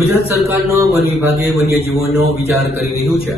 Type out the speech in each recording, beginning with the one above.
ગુજરાત સરકારનો, વન વિભાગે વન્યજીવોનો વિચાર કરી રહ્યું છે.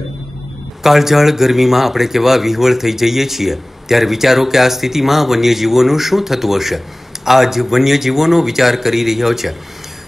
કાળઝાળ ગરમીમાં આપણે કેવા વિહવળ થઈ જઈએ છીએ, ત્યારે વિચારો કે આ સ્થિતિમાં વન્યજીવોનું શું થતું હશે? આજ વન્યજીવોનો વિચાર કરી રહ્યો છે.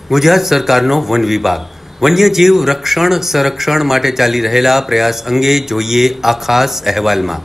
ગુજરાત સરકારનો વન વિભાગ. વન્યજીવ રક્ષણ, સંરક્ષણ માટે ચાલી રહેલા પ્રયાસ અંગે જોઈએ આ ખાસ અહેવાલમાં.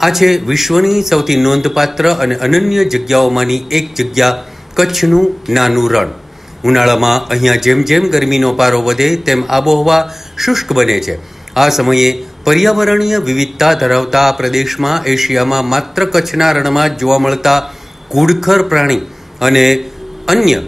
આ છે વિશ્વની સૌથી નોંધપાત્ર અને અનન્ય જગ્યાઓમાંની એક જગ્યા, કચ્છનું નાનું રણ. ઉનાળામાં અહીંયા જેમ જેમ ગરમીનો પારો વધે તેમ આબોહવા શુષ્ક બને છે. આ સમયે પર્યાવરણીય વિવિધતા ધરાવતા આ પ્રદેશમાં એશિયામાં માત્ર કચ્છના રણમાં જોવા મળતા ઘુડખર પ્રાણી અને અન્ય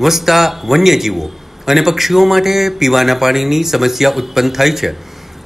વસતા વન્યજીવો અને પક્ષીઓ માટે પીવાના પાણીની સમસ્યા ઉત્પન્ન થાય છે.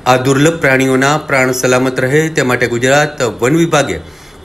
આ દુર્લભ પ્રાણીઓના પ્રાણ સલામત રહે તે માટે ગુજરાત વન વિભાગે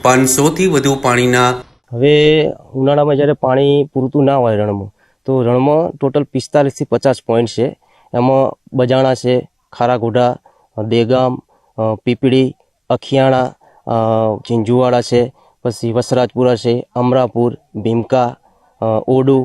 પાંચસોથી વધુ પાણીના હવે ઉનાળામાં જ્યારે પાણી પૂરતું ના હોય રણમાં તો રણમાં ટોટલ પિસ્તાલીસથી પચાસ પોઈન્ટ છે. એમાં બજાણા છે, ખારાઘોડા દેગામ પીપળી અખિયાણા ઝીંઝુવાડા છે, પછી વસરાજપુરા છે, અમરાપુર, ભીમકા ઓડુ,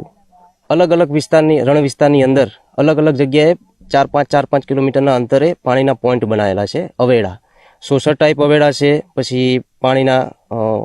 અલગ અલગ વિસ્તારની, રણ વિસ્તારની અંદર અલગ અલગ જગ્યાએ ચાર પાંચ ચાર પાંચ કિલોમીટરના અંતરે પાણીના પોઈન્ટ બનાવેલા છે, અવેડા. સોસર ટાઈપ અવેડા છે, પછી પાણીના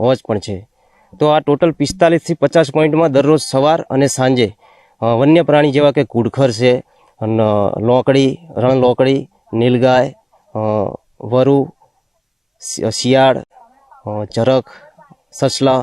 હોજ પણ છે. તો આ ટોટલ પિસ્તાલીસથી પચાસ પોઈન્ટમાં દરરોજ સવાર અને સાંજે વન્ય પ્રાણી જેવા કે કુડખર છે લોકડી રણ લોકડી નીલગાય વરુ શિયાળ ચરક સસલા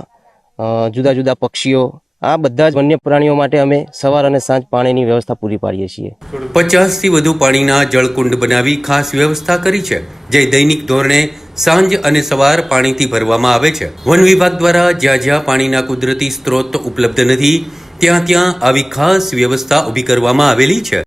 જુદા જુદા પક્ષીઓ, આ બધા જ વન્ય પ્રાણીઓ માટે અમે સવાર અને સાંજ પાણીની વ્યવસ્થા પૂરી પાડીએ છીએ. પચાસથી વધુ પાણીના જળકુંડ બનાવી ખાસ વ્યવસ્થા કરી છે, જે દૈનિક ધોરણે સાંજ અને સવાર પાણીથી ભરવામાં આવે છે. વન વિભાગ દ્વારા જ્યાં જ્યાં પાણીના કુદરતી સ્ત્રોત ઉપલબ્ધ નથી ત્યાં ત્યાં આવી ખાસ વ્યવસ્થા ઊભી કરવામાં આવેલી છે.